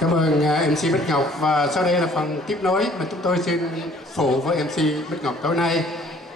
Cảm ơn à, MC Bích Ngọc và sau đây là phần tiếp nối mà chúng tôi xin phụ với MC Bích Ngọc tối nay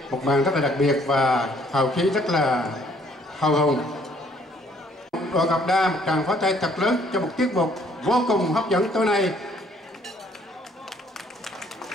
một màn rất là đặc biệt và hào khí rất là hào hùng. Đội Ngọc Đa một tràng pháo tay thật lớn cho một tiết mục vô cùng hấp dẫn tối nay.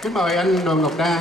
Kính mời anh Đoàn Ngọc Đa.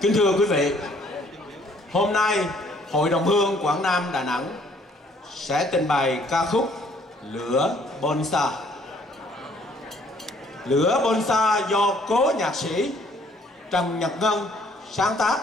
Kính thưa quý vị, hôm nay Hội đồng Hương Quảng Nam Đà Nẵng sẽ trình bày ca khúc Lửa Bonsa. Lửa Bonsa do cố nhạc sĩ Trần Nhật Ngân sáng tác.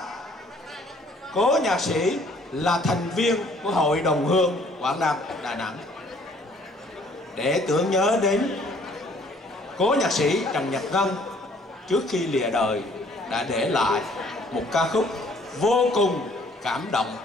Cố nhạc sĩ là thành viên của Hội đồng Hương Quảng Nam Đà Nẵng. Để tưởng nhớ đến cố nhạc sĩ Trần Nhật Ngân trước khi lìa đời đã để lại một ca khúc vô cùng cảm động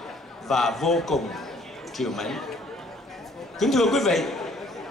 và vô cùng chiều mến. Kính thưa quý vị,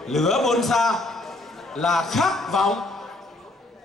lửa bonsai là khát vọng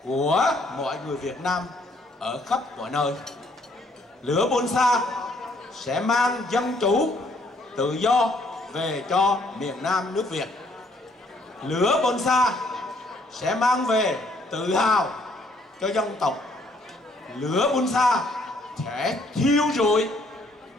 của mọi người Việt Nam ở khắp mọi nơi. Lửa bonsai sẽ mang dân chủ, tự do về cho miền Nam nước Việt. Lửa bonsai sẽ mang về tự hào cho dân tộc. Lửa bonsai sẽ thiêu rụi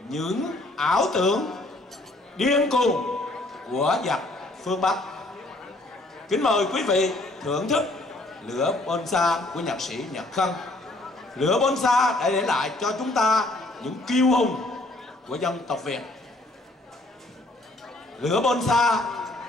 những ảo tưởng điên cuồng của giặc phương Bắc. Kính mời quý vị thưởng thức lửa bonsai của nhạc sĩ Nhật Khân. Lửa bonsai đã để lại cho chúng ta những kiêu hùng của dân tộc Việt. Lửa bonsai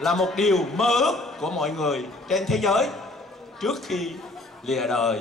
là một điều mơ ước của mọi người trên thế giới trước khi lìa đời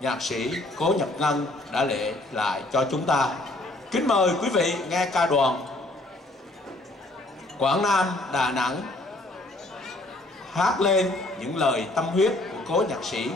nhạc sĩ Cố Nhật Ngân đã lệ lại cho chúng ta. Kính mời quý vị nghe ca đoàn Quảng Nam, Đà Nẵng hát lên những lời tâm huyết của cố nhạc sĩ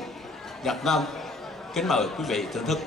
Nhật Ngân. Kính mời quý vị thưởng thức.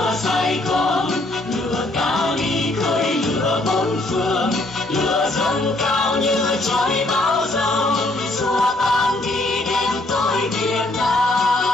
Lửa sài gòn lửa cao đi khơi lửa bốn phương lửa dâng cao như trời bão giông xua tan đi đêm tối việt nam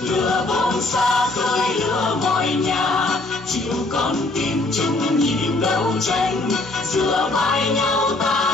lửa bông xa khơi lửa mọi nhà chịu con tim chung nhịp đấu tranh giữa vai nhau ta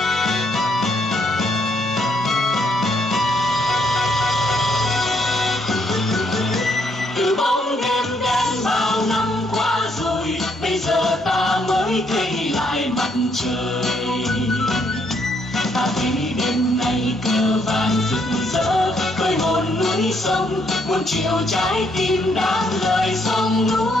cờ vàng rực rỡ khơi hồn núi sông, muôn triệu trái tim đáp lời sông núi.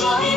Cao như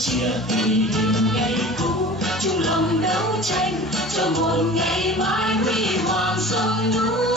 chia kỷ những ngày cũ. Chung lòng đấu tranh cho một ngày mai huy hoàng sông núi.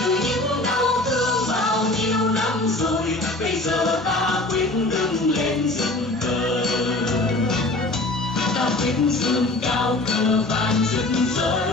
Từ những đau thương bao nhiêu năm rồi, bây giờ ta quyết đứng lên dựng cờ ta quyết dương cao cờ vàng rực rỡ.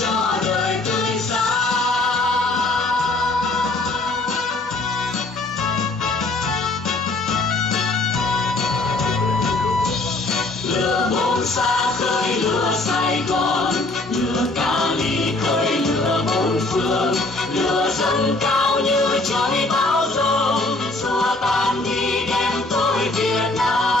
Lửa xa khơi lửa sài gòn lửa cali khơi lửa bốn phương lửa dâng cao như trời bão dông xua tan đi đêm tối việt nam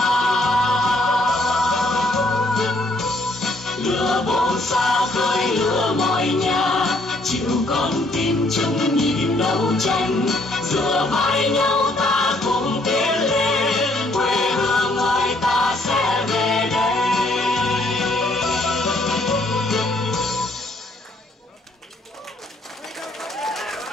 lửa bốn xa khơi lửa mọi nhà, chịu con tim chung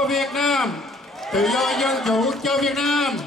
cho Việt Nam. Tự do dân chủ cho Việt Nam.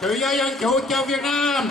Tự do dân chủ cho Việt Nam.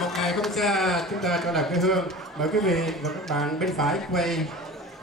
Một ngày không xa, chúng ta trở lại quê hương. Mời quý vị và các bạn bên phải quay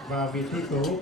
vào vị trí cũ.